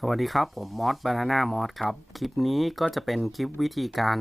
สวัสดีครับผมมอสบานาน่ามอสครับ คลิปนี้ก็จะเป็นคลิปวิธีการ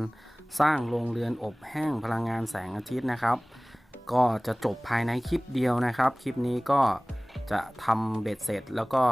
สร้างโรงเรือนอบแห้งพลังงานแสงอาทิตย์นะครับ ก็จะจบภายในคลิปเดียวนะครับ คลิปนี้ก็จะทำเบ็ดเสร็จแล้วก็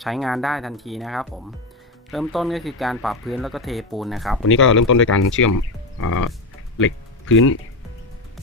ใช้งานได้ทันทีนะครับผมเริ่มต้นก็คือการปรับพื้นแล้วก็เทปูนนะครับ วันนี้ก็เริ่มต้นด้วยการเชื่อมเอเหล็กพื้น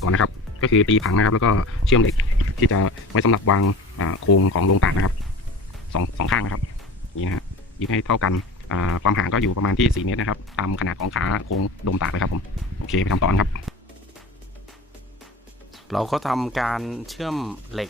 ก่อนนะครับ ก็คือตีผังนะครับ แล้วก็เชื่อมเหล็กที่จะไว้สำหรับวางโครงของโรงตากนะครับสองสองข้างนะครับ นี้นะฮะยึดให้เท่ากันอ่าความห่างก็อยู่ประมาณที่ 4 เมตรนะครับ ตามขนาดของขาโครงโดมตากเลยครับผม โอเค ไปทำต่อนะครับ เราก็ทำการเชื่อมเหล็ก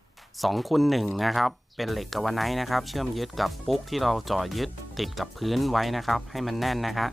2คูณ1นะครับ เป็นเหล็กกาวาไนท์นะครับ เชื่อมยึดกับปุ๊กที่เราจ่อยึดติดกับพื้นไว้นะครับ ให้มันแน่นนะครับ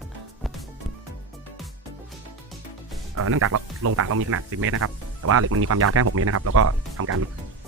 เอ่อเนื่องจากเราโรงตากเรามีขนาด 10 เมตรนะครับ แต่ว่าเหล็กมันมีความยาวแค่ 6 เมตรนะครับ แล้วก็ทำการ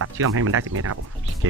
ตัดเชื่อมให้มันได้ 10 เมตรนะครับผม โอเค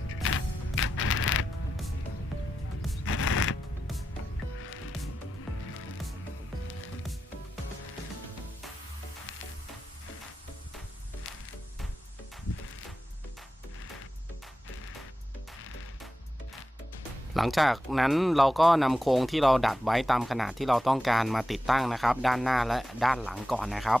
หลังจากนั้นเราก็นำโครงที่เราดัดไว้ตามขนาดที่เราต้องการมาติดตั้งนะครับ ด้านหน้าและด้านหลังก่อนนะครับ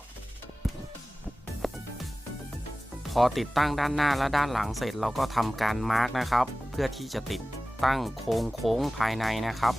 พอติดตั้งด้านหน้าและด้านหลังเสร็จเราก็ทำการมาร์กนะครับ เพื่อที่จะติดตั้งโครงโค้งภายในนะครับ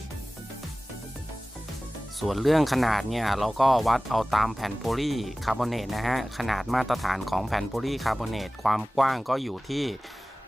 ส่วนเรื่องขนาดเนี่ยเราก็วัดเอาตามแผ่นโพลีคาร์บอเนตนะฮะขนาดมาตรฐานของแผ่นโพลีคาร์บอเนตความกว้างก็อยู่ที่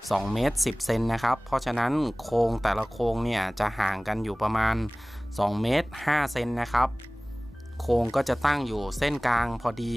2 เมตร 10 เซนนะครับ เพราะฉะนั้นโครงแต่ละโครงเนี่ยจะห่างกันอยู่ประมาณ 2 เมตร 5 เซนนะครับ โครงก็จะตั้งอยู่เส้นกลางพอดี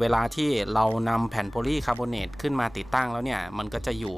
เวลาที่เรานำแผ่นโพลีคาร์บอเนตขึ้นมาติดตั้งแล้วเนี่ยมันก็จะอยู่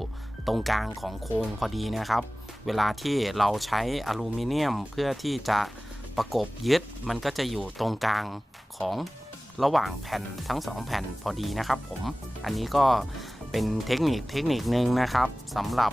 ตรงกลางของโครงพอดีนะครับ เวลาที่เราใช้อลูมิเนียมเพื่อที่จะประกบยึด มันก็จะอยู่ตรงกลางของระหว่างแผ่นทั้งสองแผ่นพอดีนะครับผม อันนี้ก็ เป็นเทคนิคเทคนิคนึงนะครับสำหรับ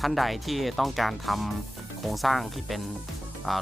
ท่านใดที่ต้องการทำโครงสร้างที่เป็น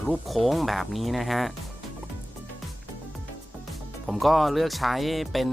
รูปโค้งแบบนี้นะฮะผมก็เลือกใช้เป็น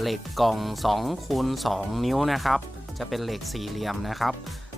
เหล็กกล่อง2คูณ2นิ้วนะครับ จะเป็นเหล็กสี่เหลี่ยมนะครับ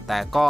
แต่ก็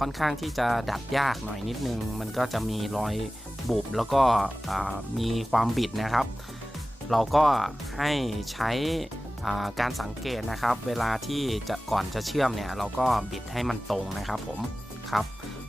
ค่อนข้างที่จะดัดยากหน่อยนิดนึง มันก็จะมีรอยบุบแล้วก็มีความบิดนะครับ เราก็ให้ใช้ การสังเกตนะครับ เวลาที่จะก่อนจะเชื่อมเนี่ยเราก็บิดให้มันตรงนะครับผมครับ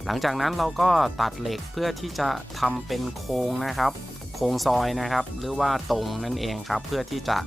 หลังจากนั้นเราก็ตัดเหล็กเพื่อที่จะทำเป็นโครงนะครับ โครงซอยนะครับ หรือว่าตรงนั่นเองครับ เพื่อที่จะ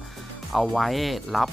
เอาไว้รับ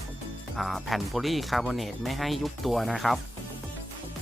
แผ่นโพลีคาร์บอเนตไม่ให้ยุบตัวนะครับ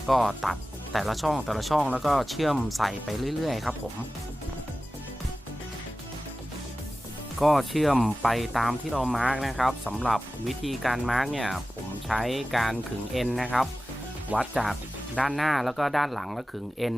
ก็ตัดแต่ละช่องแต่ละช่องแล้วก็เชื่อมใส่ไปเรื่อย ๆ ครับผม ก็เชื่อมไปตามที่เรามาร์กนะครับสำหรับวิธีการมาร์กเนี่ยผมใช้การขึงเอ็นนะครับ วัดจากด้านหน้าแล้วก็ด้านหลังแล้วขึงเอ็น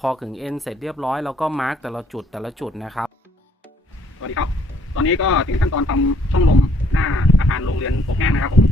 พอขึงเอ็นเสร็จเรียบร้อยเราก็มาร์กแต่ละจุดแต่ละจุดนะครับสวัสดีครับ ตอนนี้ก็ถึงขั้นตอนทำช่องลมหน้าอาคารโรงเรียนปกแห้งนะครับผม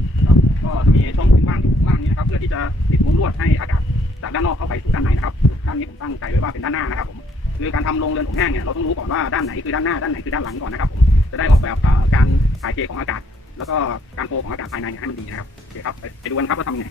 ก็จะมีช่องว่างอยู่ข้างล่างนี้นะครับ เพื่อที่จะติดมุ้งลวดให้อากาศจากด้านนอกเข้าไปสู่ด้านในนะครับด้านนี้ผมตั้งใจไว้ว่าเป็นด้านหน้านะครับผม คือการทำโรงเรือนอบแห้งเนี่ยเราต้องรู้ก่อนว่าด้านไหนคือด้านหน้าด้านไหนคือด้านหลังก่อนนะครับผมจะได้ออกแบบการถ่ายเทของอากาศ แล้วก็การโฟของอากาศภายในเนี่ยให้มันดีนะครับโอเคครับไปดูกันครับว่าทำยังไง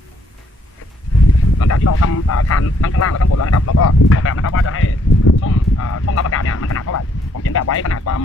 หลังจากที่เราทำอาคารทั้งข้างล่างและข้างบนแล้วนะครับเราก็ออกแบบนะครับว่าจะให้ช่องช่องรับอากาศเนี่ยมันขนาดเท่าไหร่ผมเขียนแบบไว้ขนาดความ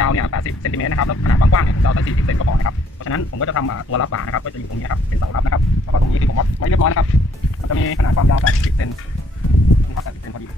ยาวเนี่ย80เซนติเมตรนะครับแล้วขนาดความกว้างเนี่ยเราจะ40เซนก็พอนะครับเพราะฉะนั้นผมก็จะทำตัวรับฝานะครับก็จะอยู่ตรงนี้ครับเป็นเสารับนะครับแล้วก็ตรงนี้ที่ผมวัดไว้เรียบร้อยนะครับมันจะมีขนาดความยาว80เซนนะครับ80เซนพอดี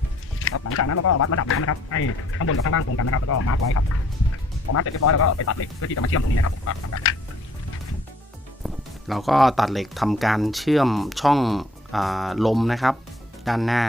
ครับหลังจากนั้นเราก็วัดระดับน้ำนะครับ ให้ข้างบนกับข้างล่างตรงกันนะครับ แล้วก็มาร์กไว้ครับ พอมาร์กเสร็จเรียบร้อยแล้วก็ไปตัดเหล็กเพื่อที่จะมาเชื่อมตรงนี้นะครับผมครับทำกันเราก็ตัดเหล็กทำการเชื่อมช่องอลมนะครับ ด้านหน้า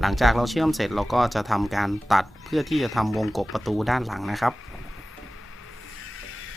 หลังจากเราเชื่อมเสร็จเราก็จะทำการตัดเพื่อที่จะทำวงกบประตูด้านหลังนะครับ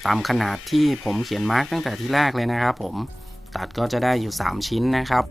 ตามขนาดที่ผมเขียนมาร์กตั้งแต่ที่แรกเลยนะครับ ผมตัดก็จะได้อยู่ 3 ชิ้นนะครับ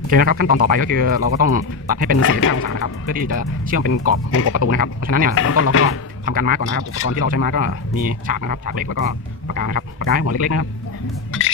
โอเคนะครับขั้นตอนต่อไปก็คือเราก็ต้องตัดให้เป็น45องศานะครับเพื่อที่จะเชื่อมเป็นกรอบวงกบประตูนะครับเพราะฉะนั้นเนี่ยเริ่มต้นเราก็ทำการมาร์กก่อนนะครับอุปกรณ์ที่เราใช้มาร์กก็มีฉากนะครับฉากเหล็กแล้วก็ปากกานะครับปากกาให้หัวเล็กๆนะครับ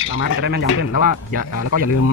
เรามาร์กจะได้แม่นยำขึ้นแล้วว่าอย่าแล้วก็อย่าลืม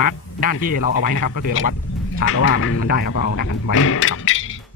มาร์กด้านที่เราเอาไว้นะครับก็คือเราวัดฉากแล้วว่ามันมันได้ครับก็เอาด้านนั้นไว้ครับ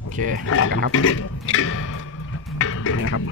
โอเคทำกันครับนี่นะครับ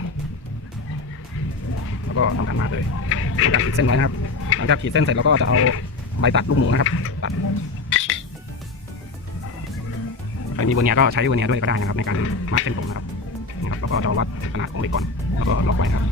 แล้วก็ทำการมาร์กเลยทำการขีดเส้นไว้นะครับหลังจากขีดเส้นเสร็จเราก็จะเอา ใบตัดลูกหมูนะครับตัดใครมีเวอร์เนียก็ใช้เวอร์เนียด้วยก็ได้นะครับ ในการมาร์กเส้นตรงนะครับนี่ครับแล้วก็จะวัดขนาดของเหล็กก่อนแล้วก็ล็อกไว้ครับ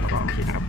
แล้วก็ขีดนะครับ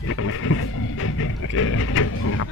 ขีดตรงเลยโอเคนะครับ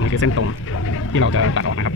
นี่คือเส้นตรงที่เราจะตัดออกนะครับ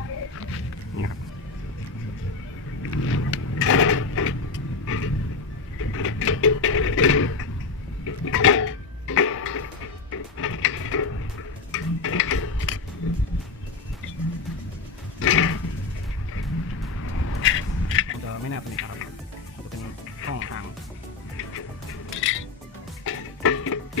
เ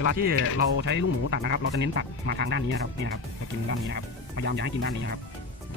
วลาที่เราใช้ลูกหมูตัดนะครับ เราจะเน้นตัดมาทางด้านนี้นะครับนี่ครับจะกินด้านนี้นะครับ พยายามอย่าให้กินด้านนี้นะครับ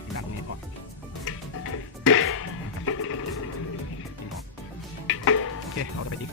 กินด้านตรงนี้ก่อนกินออกโอเค เราจะไปติ๊ก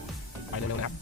ไปเร็วๆเลยครับ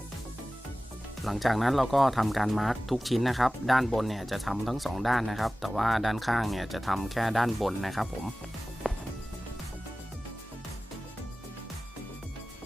หลังจากนั้นเราก็ทำการมาร์กทุกชิ้นนะครับ ด้านบนเนี่ยจะทำทั้งสองด้านนะครับ แต่ว่าด้านข้างเนี่ยจะทำแค่ด้านบนนะครับผม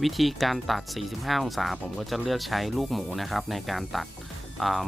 วิธีการตัด 45 องศา ผมก็จะเลือกใช้ลูกหมูนะครับ ในการตัด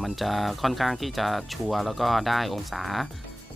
มันจะค่อนข้างที่จะชัวร์แล้วก็ได้องศา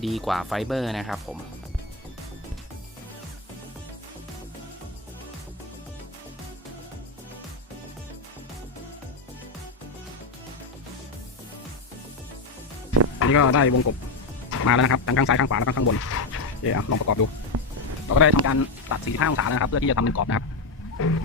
ดีกว่าไฟเบอร์นะครับผมอันนี้ก็ได้วงกบมาแล้วนะครับทั้งข้างซ้ายข้างขวาแล้วก็ข้างบนเดี๋ยวลองประกอบดู เราก็ได้ทำการตัด 45 องศาแล้วนะครับ เพื่อที่จะทำเป็นกรอบนะครับ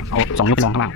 เอาสองนิ้วไปลองข้างล่าง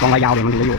ลองระยาวเดี๋ยวมันถึงจะอยู่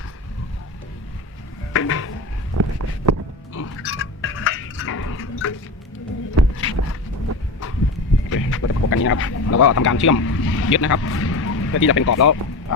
โอเคเราจะประกบกันนี้นะครับ แล้วก็ทำการเชื่อมยึดนะครับ เพื่อที่จะเป็นกรอบแล้ว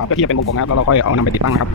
เพื่อที่จะเป็นวงกลมนะครับ แล้วเราค่อยเอานำไปติดตั้งนะครับ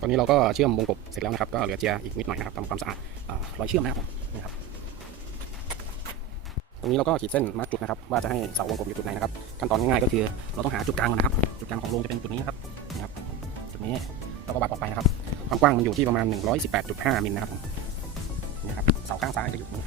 ตอนนี้เราก็เชื่อมวงกบเสร็จแล้วนะครับก็เหลือเจียอีกนิดหน่อยนะครับทำความสะอาดรอยเชื่อมนะครับนี่ครับตรงนี้เราก็ขีดเส้นมาร์กจุดนะครับว่าจะให้เสาวงกบอยู่จุดไหนนะครับขั้นตอนง่ายๆก็คือเราต้องหาจุดกลางนะครับ จุดกลางของโรงจะเป็นจุดนี้นะครับนี่ครับจุดนี้เราก็วัดออกไปนะครับ ความกว้างมันอยู่ที่ประมาณ 118.5มิลนะครับนี่ครับเสาข้างซ้ายจะอยู่ตรงนี้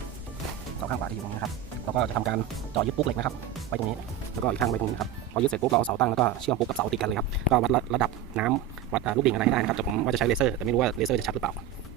เสาข้างขวาจะอยู่ตรงนี้นะครับเราก็จะทำการเจาะยึดปุ๊กเหล็กนะครับไว้ตรงนี้แล้วก็อีกข้างไว้ตรงนี้ครับ พอยึดเสร็จปุ๊บเราเอาเสาตั้งแล้วก็เชื่อมปุ๊บกับเสาติดกันเลยครับก็วัดระดับน้ำวัดลูกดิ่งอะไรให้ได้นะครับแต่ผมว่าจะใช้เลเซอร์แต่ไม่รู้ว่าเลเซอร์จะชัดหรือเปล่า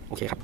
โอเคครับ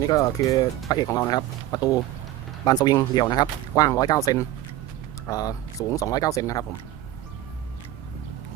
นี่ก็คือพระเอกของเรานะครับ ประตูบานสวิงเดี่ยวนะครับ กว้าง 109 เซนสูง 209 เซนนะครับผม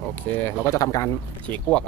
โอเค เราก็จะทำการฉีกพวก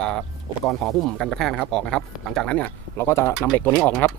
อุปกรณ์ห่อหุ้มกันกระแทกนะครับออกนะครับ หลังจากนั้นเนี่ยเราก็จะนำเหล็กตัวนี้ออกนะครับ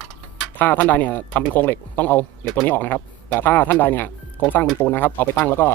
ถ้าท่านใดเนี่ยทำเป็นโครงเหล็กต้องเอาเหล็กตัวนี้ออกนะครับ แต่ถ้าท่านใดเนี่ยโครงสร้างเป็นปูนนะครับ เอาไปตั้งแล้วก็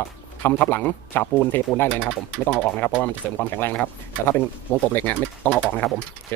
ทำทับหลังฉาบปูนเทปูนได้เลยนะครับผมไม่ต้องเอาออกนะครับเพราะว่ามันจะเสริมความแข็งแรงนะครับ แต่ถ้าเป็นวงกบเหล็กเนี่ยไม่ต้องเอาออกนะครับผมโอเค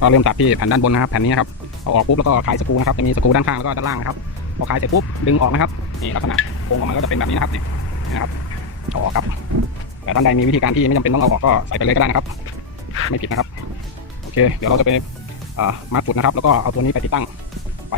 ก็เริ่มตัดที่แผ่นด้านบนนะครับแผ่นนี้นะครับเอาออกปุ๊บแล้วก็คลายสกรูนะครับจะมีสกรูด้านข้างแล้วก็ด้านล่างนะครับพอคลายเสร็จปุ๊บดึงออกนะครับนี่ลักษณะโครงของมันก็จะเป็นแบบนี้นะครับนี่นะครับเอาออกครับ แต่ท่านใดมีวิธีการที่ไม่จำเป็นต้องเอาออกก็ใส่ไปเลยก็ได้นะครับ ไม่ผิดนะครับโอเค เดี๋ยวเราจะไปมัดจุดนะครับ แล้วก็เอาตัวนี้ไปติดตั้งไป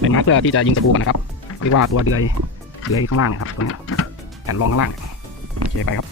ไปมัดเพื่อที่จะยิงสกรูกันนะครับเรียกว่าตัวเดือยเดือยข้างล่างนะครับตัวนี้แผ่นรองข้างล่างโอเคไปครับ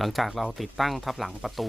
หลังจากเราติดตั้งทับหลังประตู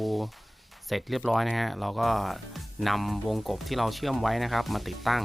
เสร็จเรียบร้อยนะฮะเราก็นำวงกบที่เราเชื่อมไว้นะครับ มาติดตั้ง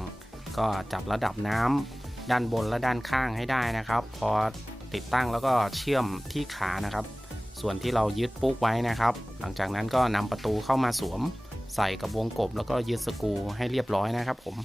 ก็จับระดับน้ำด้านบนและด้านข้างให้ได้นะครับ พอติดตั้งแล้วก็เชื่อมที่ขานะครับ ส่วนที่เรายึดปุ๊กไว้นะครับ หลังจากนั้นก็นำประตูเข้ามาสวม ใส่กับวงกบแล้วก็ยึดสกูให้เรียบร้อยนะครับผม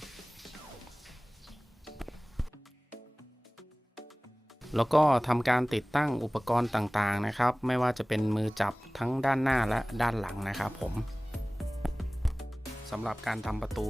แล้วก็ทำการติดตั้งอุปกรณ์ต่างๆนะครับ ไม่ว่าจะเป็นมือจับทั้งด้านหน้าและด้านหลังนะครับผมสำหรับการทำประตู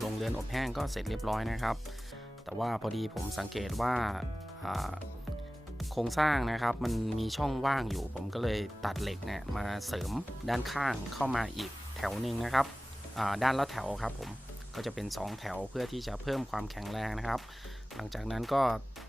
โรงเรือนอบแห้งก็เสร็จเรียบร้อยนะครับ แต่ว่าพอดีผมสังเกตว่าโครงสร้างนะครับมันมีช่องว่างอยู่ ผมก็เลยตัดเหล็กเนี่ยมาเสริมด้านข้างเข้ามาอีกแถวหนึ่งนะครับด้านละแถวครับผม ก็จะเป็น 2 แถวเพื่อที่จะเพิ่มความแข็งแรงนะครับ หลังจากนั้นก็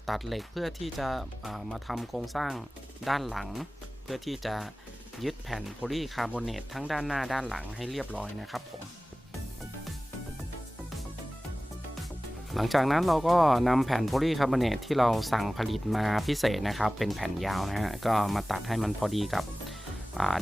ตัดเหล็กเพื่อที่จะามาทำโครงสร้างด้านหลัง เพื่อที่จะยึดแผ่นโพลีคาร์บอเนตทั้งด้านหน้าด้านหลังให้เรียบร้อยนะครับผมหลังจากนั้นเราก็นำแผ่นโพลีคาร์บอเนตที่เราสั่งผลิตมาพิเศษนะครับ เป็นแผ่นยาวนะฮะก็มาตัดให้มันพอดีกับ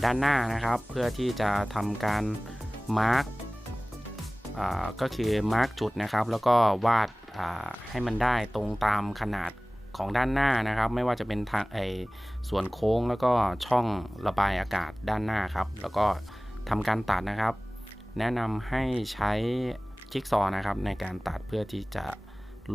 ด้านหน้านะครับ เพื่อที่จะทำการมาร์ก ก็คือมาร์กจุดนะครับ แล้วก็วาดให้มันได้ตรงตามขนาดของด้านหน้านะครับ ไม่ว่าจะเป็นทางไอส่วนโค้งแล้วก็ช่องระบายอากาศด้านหน้าครับ แล้วก็ทำการตัดนะครับ แนะนำให้ใช้จิ๊กซอนะครับในการตัดเพื่อที่จะ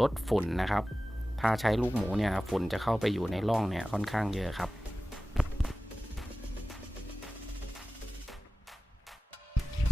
ลดฝุ่นนะครับ ถ้าใช้ลูกหมูเนี่ยฝุ่นจะเข้าไปอยู่ในร่องเนี่ยค่อนข้างเยอะครับ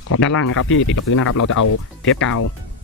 ขอบด้านล่างนะครับที่ติดกับพื้นนะครับ เราจะเอาเทปกาว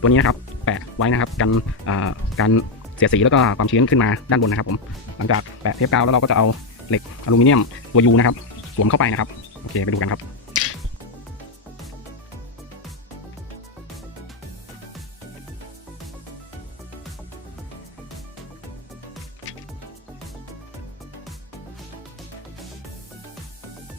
ตัวนี้นะครับ แปะไว้นะครับกันอ่าการเสียดสีแล้วก็ความชื้นขึ้นมาด้านบนนะครับ ผม หลังจากแปะเทปกาวแล้วเราก็จะเอาเหล็กอลูมิเนียมตัวยูนะครับ สวมเข้าไปนะครับ โอเค ไปดูกันครับ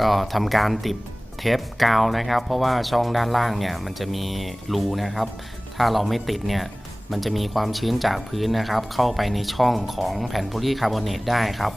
ก็ทำการติดเทปกาวนะครับ เพราะว่าช่องด้านล่างเนี่ยมันจะมีรูนะครับ ถ้าเราไม่ติดเนี่ยมันจะมีความชื้นจากพื้นนะครับ เข้าไปในช่องของแผ่นโพลีคาร์บอเนตได้ครับ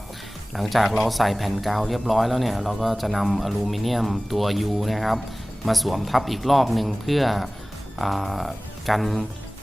หลังจากเราใส่แผ่นกาวเรียบร้อยแล้วเนี่ยเราก็จะนำอลูมิเนียมตัว U นะครับ มาสวมทับอีกรอบหนึ่งเพื่ออากัน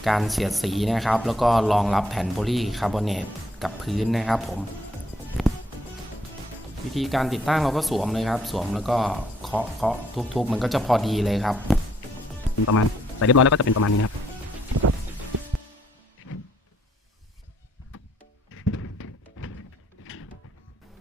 การเสียดสีนะครับ แล้วก็รองรับแผ่นโพลีคาร์บอเนตกับพื้นนะครับผม วิธีการติดตั้งเราก็สวมเลยครับ สวมแล้วก็เคาะเคาะทุบๆมันก็จะพอดีเลยครับ ประมาณใส่เรียบร้อยแล้วก็จะเป็นประมาณนี้นะครับ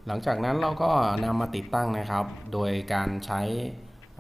หลังจากนั้นเราก็นำมาติดตั้งนะครับ โดยการใช้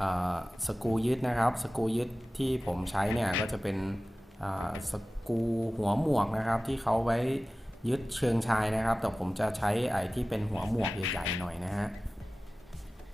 อ่าสกรูยึดนะครับสกรูยึดที่ผมใช้เนี่ยก็จะเป็นอ่าสกรูหัวหมวกนะครับที่เขาไว้ ยึดเชิงชายนะครับ แต่ผมจะใช้ไอ้ที่เป็นหัวหมวกใหญ่ๆหน่อยนะฮะ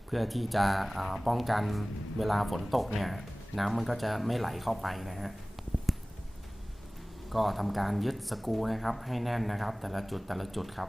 เพื่อที่จะป้องกันเวลาฝนตกเนี่ยน้ำมันก็จะไม่ไหลเข้าไปนะฮะก็ทำการยึดสกูนะครับให้แน่นนะครับ แต่ละจุดแต่ละจุดครับ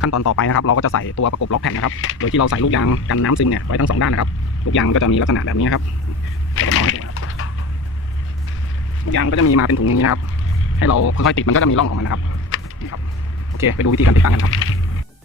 ขั้นตอนต่อไปนะครับ เราก็จะใส่ตัวประกบล็อกแผ่นนะครับ โดยที่เราใส่ลูกยางกันน้ำซึมเนี่ยไว้ทั้งสองด้านนะครับ ลูกยางก็จะมีลักษณะแบบนี้ครับเดี๋ยวผมเอาให้ดูนะครับลูก ยางก็จะมีมาเป็นถุงอย่างนี้นะครับ ให้เราค่อยๆติดมันก็จะมีร่องของมันนะครับนี่ครับ โอเคไปดูวิธีการติดตั้งกันครับ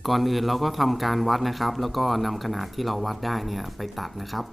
ก่อนอื่นเราก็ทำการวัดนะครับ แล้วก็นำขนาดที่เราวัดได้เนี่ยไปตัดนะครับ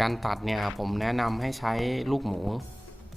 การตัดเนี่ยผมแนะนำให้ใช้ลูกหมู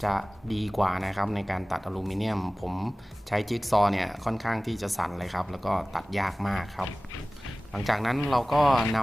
จะดีกว่านะครับในการตัดอลูมิเนียม ผมใช้จิ๊กซอว์เนี่ยค่อนข้างที่จะสั่นเลยครับ แล้วก็ตัดยากมากครับ หลังจากนั้นเราก็น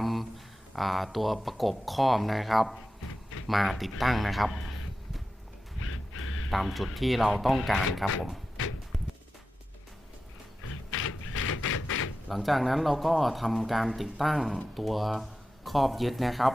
ำตัวประกบข้อมนะครับ มาติดตั้งนะครับ ตามจุดที่เราต้องการครับผม หลังจากนั้นเราก็ทำการติดตั้งตัวครอบยึดนะครับ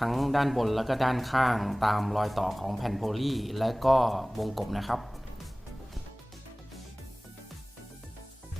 ทั้งด้านบนแล้วก็ด้านข้างตามรอยต่อของแผ่นโพลีและก็วงกบนะครับ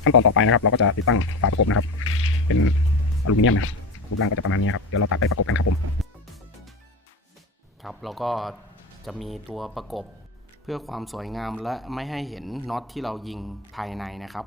ขั้นตอนต่อไปนะครับ เราก็จะติดตั้งฝาประกบนะครับ เป็นอลูมิเนียมนะครับรูปร่างก็จะประมาณนี้ครับเดี๋ยวเราตัดไปประกบกันครับผม ครับแล้วก็จะมีตัวประกบเพื่อความสวยงามและไม่ให้เห็นน็อตที่เรายิงภายในนะครับ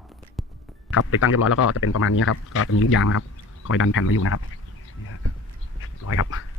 ครับติดตั้งเรียบร้อยแล้วก็จะเป็นประมาณนี้ครับ ก็จะมีลูกยางนะครับ คอยดันแผ่นไว้อยู่นะครับนี่ฮะเรียบร้อยครับ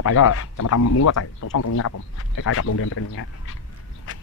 ต่อไปก็จะมาทำมุ้งลวดใส่ตรงช่องตรงนี้นะครับผมคล้ายๆกับโรงเรือนจะเป็นอย่างนี้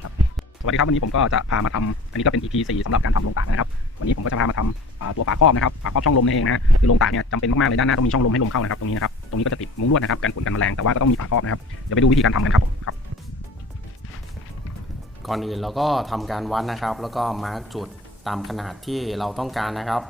ครับสวัสดีครับวันนี้ผมก็จะพามาทำอันนี้ก็เป็น EP 4สำหรับการทำโรงตากนะครับวันนี้ผมก็จะพามาทำอ่าตัวฝาครอบนะครับฝาครอบช่องลมนั่เองนะคือโรงตากเนี่ยจำเป็นมากๆเลยด้านหน้าต้องมีช่องลมให้ลมเข้านะครับตรงนี้นะครับตรงนี้ก็จะติดมุ้งลวดนะครับกันฝุ่นกันแมลงแต่ว่าก็ต้องมีฝาครอบนะครับเดี๋ยวไปดูวิธีการทำกันครับผมครับก่อนอื่นเราก็ทำการวัดนะครับ แล้วก็มาร์กจุดตามขนาดที่เราต้องการนะครับ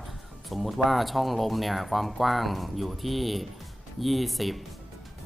สมมุติว่าช่องลมเนี่ยความกว้างอยู่ที่ 20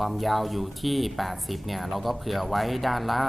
ความยาวอยู่ที่ 80 เนี่ย เราก็เผื่อไว้ด้านละ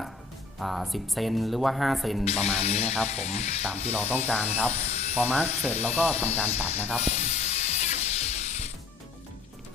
10 เซนหรือว่า 5 เซนประมาณนี้นะครับ ผมตามที่เราต้องการครับ พอมาร์กเสร็จเราก็ทำการตัดนะครับ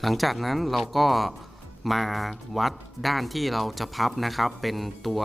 หลังจากนั้นเราก็มาวัดด้านที่เราจะพับนะครับ เป็นตัว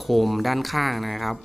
โคมด้านข้างนะครับ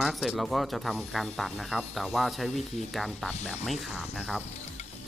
มาร์กเสร็จเราก็จะทำการตัดนะครับ แต่ว่าใช้วิธีการตัดแบบไม่ขาดนะครับ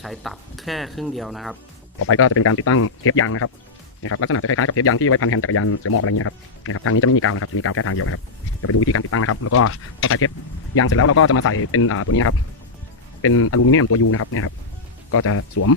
ใช้ตัดแค่ครึ่งเดียวนะครับ ต่อไปก็จะเป็นการติดตั้งเทปยางนะครับนี่ครับลักษณะจะคล้ายๆกับเทปยางที่ไว้พันแฮนด์จักรยานเสือหมอบอะไรเงี้ยครับนี่ครับทางนี้จะไม่มีกาวนะครับจะมีกาวแค่ทางเดียวนะครับเดี๋ยวไปดูวิธีการติดตั้งนะครับ แล้วก็พอใส่เทปยางเสร็จแล้วเราก็จะมาใส่เป็นอ่าตัวนี้ครับเป็นอลูมิเนียมตัวยูนะครับเนี่ยครับก็จะสวม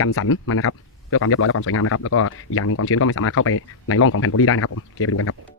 กันสันมันนะครับ เพื่อความเรียบร้อยและความสวยงามนะครับแล้วก็อีกอย่างหนึ่งความชื้นก็ไม่สามารถเข้าไปในร่องของแผ่นโพลีได้นะครับผมโอเคไปดูกันครับ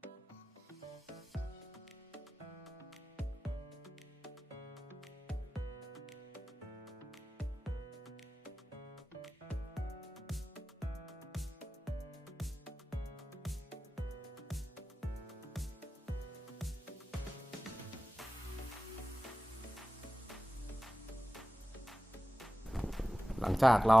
หลังจากเรา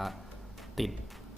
าติด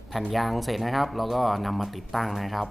แผ่นยางเสร็จนะครับ เราก็นำมาติดตั้งนะครับ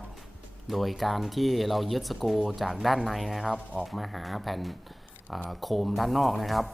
โดยการที่เรายึดสกรูจากด้านในนะครับ ออกมาหาแผ่นโคมด้านนอกนะครับ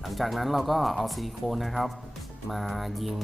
หลังจากนั้นเราก็เอาซิลิโคนนะครับ มายิง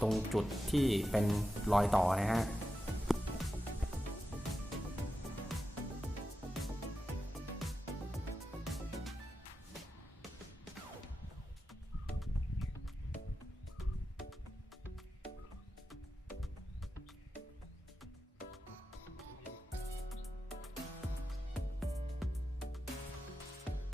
ตรงจุดที่เป็นรอยต่อนะฮะ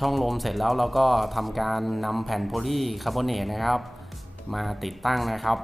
ช่องลมเสร็จแล้วเราก็ทำการนำแผ่นโพลีคาร์บอเนตนะครับ มาติดตั้งนะครับ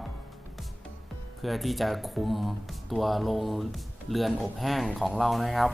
เพื่อที่จะคุมตัวโรงเรือนอบแห้งของเรานะครับ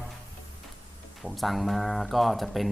ผมสั่งมาก็จะเป็น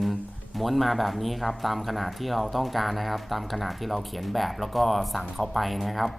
ม้วนมาแบบนี้ครับ ตามขนาดที่เราต้องการนะครับ ตามขนาดที่เราเขียนแบบแล้วก็สั่งเข้าไปนะครับ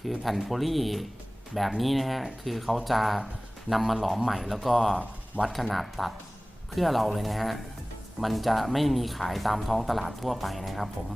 คือแผ่นโพลีแบบนี้นะฮะคือเขาจะนำมาหลอมใหม่แล้วก็วัดขนาดตัดเพื่อเราเลยนะฮะ มันจะไม่มีขายตามท้องตลาดทั่วไปนะครับผม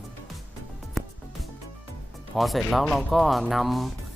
พอเสร็จแล้วเราก็น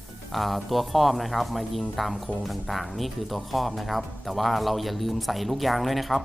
ำตัวครอบนะครับ มายิงตามโครงต่างๆ นี่คือตัวครอบนะครับ แต่ว่าเราอย่าลืมใส่ลูกยางด้วยนะครับ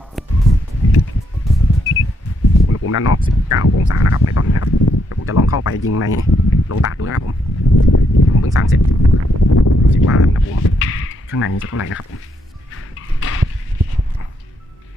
อุณหภูมิด้านนอก 19 องศานะครับในตอนนี้นะครับเดี๋ยวผมจะลองเข้าไปยิงในโรงตากดูนะครับผมผมเพิ่งสร้างเสร็จครับดูสิว่าอุณหภูมิข้างในจะเท่าไหร่นะครับผม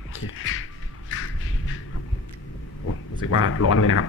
โอเค รู้สึกว่าร้อนเลยนะครับ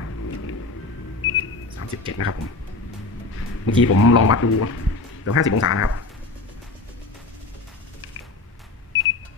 37นะครับผม เมื่อกี้ผมลองวัดดูเกือบ50องศานะครับ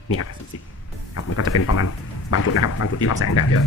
เนี่ย40ครับมันก็จะเป็นประมาณบางจุดนะครับ บางจุดที่รับแสงแดดเยอะ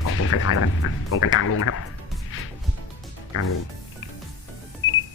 เอาตรงท้ายๆแล้วกันะตรงกลางๆลงนะครับกลางลง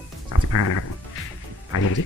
35นะครับท้ายลงสิ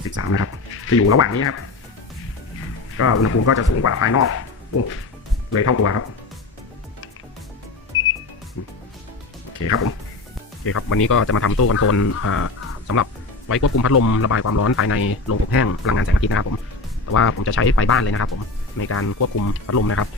43นะครับจะอยู่ระหว่างนี้นะครับ ก็อุณหภูมิก็จะสูงกว่าภายนอกอเลยเท่าตัวครับโอเคครับผมโอเคครับวันนี้ก็จะมาทำตู้คอนโทรลอ่าสำหรับไว้ควบคุมพัดลมระบายความร้อนภายในโรงอบแห้งพลังงานแสงอาทิตย์นะครับผมแต่ว่าผมจะใช้ไฟบ้านเลยนะครับ ผมในการควบคุมพัดลมนะครับ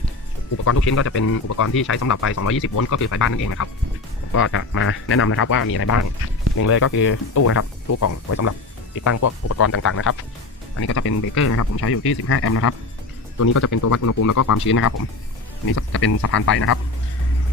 อุปกรณ์ทุกชิ้นก็จะเป็นอุปกรณ์ที่ใช้สำหรับไฟ 220 โวลต์ก็คือไฟบ้านนั่นเองนะครับก็จะมาแนะนำนะครับว่ามีอะไรบ้างหนึ่งเลยก็คือตู้นะครับตู้กล่องไว้สำหรับติดตั้งพวกอุปกรณ์ต่างๆนะครับ อันนี้ก็จะเป็นเบรกเกอร์นะครับผมใช้อยู่ที่ 15 แอมป์นะครับ ตัวนี้ก็จะเป็นตัววัดอุณหภูมิแล้วก็ความชื้นนะครับผมอันนี้จะเป็นสะพานไฟนะครับ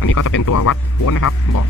อันนี้ก็จะเป็นตัววัดโวลต์นะครับ บอก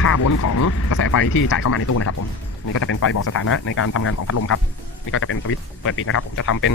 ค่าโวลต์ของกระแสไฟที่จ่ายเข้ามาในตู้นะครับผมอันนี่ก็จะเป็นไฟบอกสถานะในการทำงานของพัดลมครับนี่ก็จะเป็นสวิตช์เปิดปิดนะครับ ผมจะทำเป็น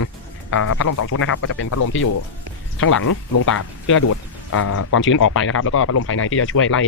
พัดลมสองชุดนะครับ ก็จะเป็นพัดลมที่อยู่ข้างหลังลงตากเพื่อดูดความชื้นออกไปนะครับ แล้วก็พัดลมภายในที่จะช่วยไล่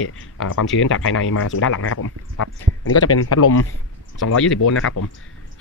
ความชื้นจากภายในมาสู่ด้านหลังนะครับผมครับอันนี้ก็จะเป็นพัดลม 220 โวลต์นะครับผม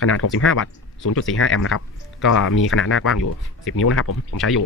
ขนาด 65 วัตต์ 0.45 แอมป์นะครับ ก็มีขนาดหน้ากว้างอยู่ 10 นิ้วนะครับผม ผมใช้อยู่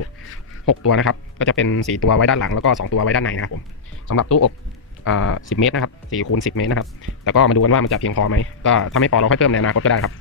6 ตัวนะครับ ก็จะเป็น 4 ตัวไว้ด้านหลังแล้วก็ 2 ตัวไว้ด้านในนะครับผมสำหรับตู้อบเอ่อ10เมตรนะครับ4คูณ10เมตรนะครับ แต่ก็มาดูกันว่ามันจะเพียงพอไหม ก็ถ้าไม่พอเราค่อยเพิ่มในอนาคตก็ได้ครับ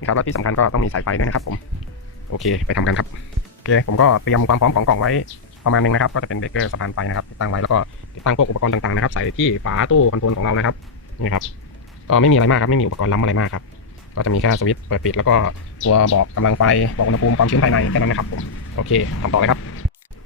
นะครับ แล้วที่สำคัญก็ต้องมีสายไฟด้วยนะครับผม โอเค ไปทำกันครับ โอเค ผมก็เตรียมความพร้อมของกล่องไว้ประมาณหนึงนะครับ ก็จะเป็นเบรกเกอร์สะพานไฟนะครับติดตั้งไว้แล้วก็ติดตั้งพวกอุปกรณ์ต่างๆนะครับ ใส่ที่ฝาตู้คอนโทรลของเรานะครับ นี่ครับ ก็ไม่มีอะไรมากครับ ไม่มีอุปกรณ์ล้ำอะไรมากครับ ก็จะมีแค่สวิตช์เปิดปิดแล้วก็ตัวบอกกำลังไฟบอกอุณหภูมิความชื้นภายในแค่นั้นนะครับผมโอเคทำต่อเลยครับ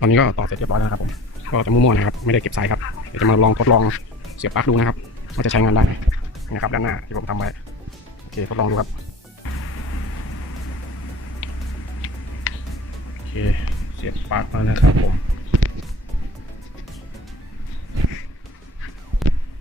ตอนนี้ก็ต่อเสร็จเรียบร้อยแล้วนะครับผมก็จะมั่วๆนะครับไม่ได้เก็บสายครับเดี๋ยวจะมาลองทดลองเสียบปลั๊กดูนะครับว่าจะใช้งานได้ไหมนะครับด้านหน้าที่ผมทำไว้โอเคทดลองดูครับโอเคเสียบปลั๊กแล้วนะครับผม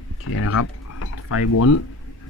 โอเคนะครับ ไฟโวลต์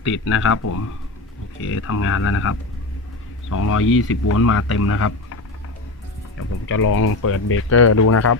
ติดนะครับผม เคทำงานแล้วนะครับ 220 โวลต์มาเต็มนะครับ เดี๋ยวผมจะลองเปิดเบรกเกอร์ดูนะครับ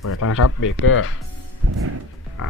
เปิดแล้วนะครับเบรกเกอร์อ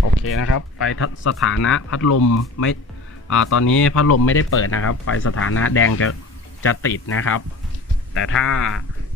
โอเคนะครับ ไฟสถานะพัดลมไม่อตอนนี้พัดลมไม่ได้เปิดนะครับ ไฟสถานะแดงจะจะติดนะครับ แต่ถ้า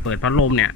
เปิดพัดลมเนี่ย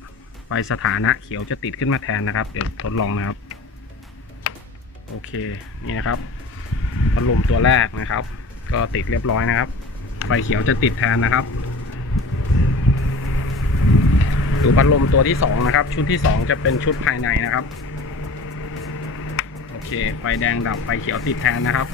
ไฟสถานะเขียวจะติดขึ้นมาแทนนะครับ เดี๋ยวทดลองนะครับ โอเคนี่นะครับพัดลมตัวแรกนะครับ ก็ติดเรียบร้อยนะครับ ไฟเขียวจะติดแทนนะครับดูพัดลมตัวที่สองนะครับ ชุดที่สองจะเป็นชุดภายในนะครับโอเค ไฟแดงดับไฟเขียวติดแทนนะครับ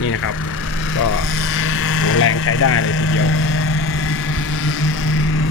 นี่นะครับ ก็แรงใช้ได้เลยทีเดียว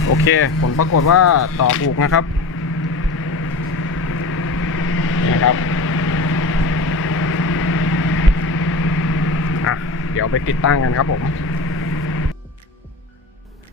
โอเค ผลปรากฏว่าต่อถูกนะครับนี่นะครับ อะ เดี๋ยวไปติดตั้งกันครับผม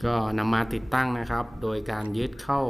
ก็นำมาติดตั้งนะครับ โดยการยึดเข้า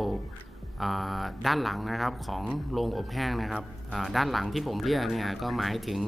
าด้านหลังนะครับของโรงอบแห้งนะครับด้านหลังที่ผมเรียกเนี่ยก็หมายถึง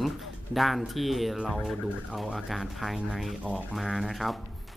ด้านที่เราดูดเอาอากาศภายในออกมานะครับ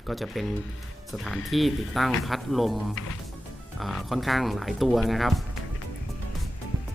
ก็จะเป็นสถานที่ติดตั้งพัดลมค่อนข้างหลายตัวนะครับ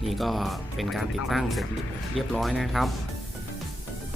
นี่ก็เป็นการติดตั้งเสร็จเรียบร้อยนะครับ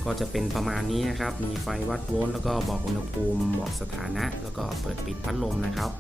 ก็จะเป็นประมาณนี้นะครับ มีไฟวัดโวลต์แล้วก็บอกอุณหภูมิ บอกสถานะ แล้วก็เปิดปิดพัดลมนะครับ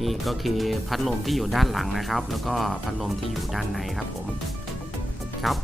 นี่ก็คือพัดลมที่อยู่ด้านหลังนะครับ แล้วก็พัดลมที่อยู่ด้านในครับผม ครับ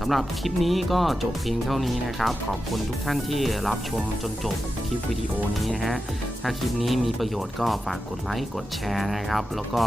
สำหรับคลิปนี้ก็จบเพียงเท่านี้นะครับ ขอบคุณทุกท่านที่รับชมจนจบคลิปวิดีโอนี้นะฮะ ถ้าคลิปนี้มีประโยชน์ก็ฝากกดไลค์ กดแชร์นะครับ แล้วก็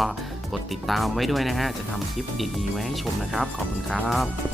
กดติดตามไว้ด้วยนะฮะ จะทำคลิปดีๆไว้ให้ชมนะครับ ขอบคุณครับ